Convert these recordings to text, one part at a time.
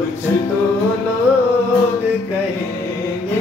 कुछ तो लोग कहेंगे,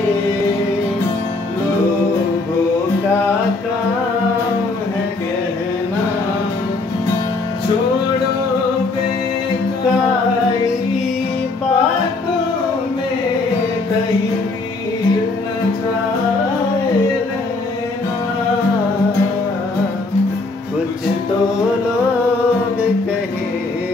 लोगों का काम है कहना। छोड़ो बेकारी बातों में कहीं न जाए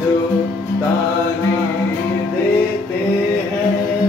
जो ताने देते हैं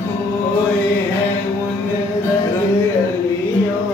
खोए हैं उन रंगलियों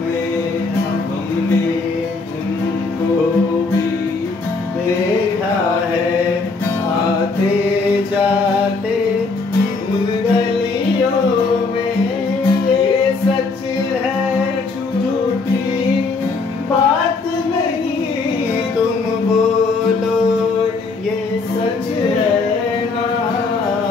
में। हमने उनको भी देखा है, आते जाते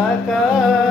থাকা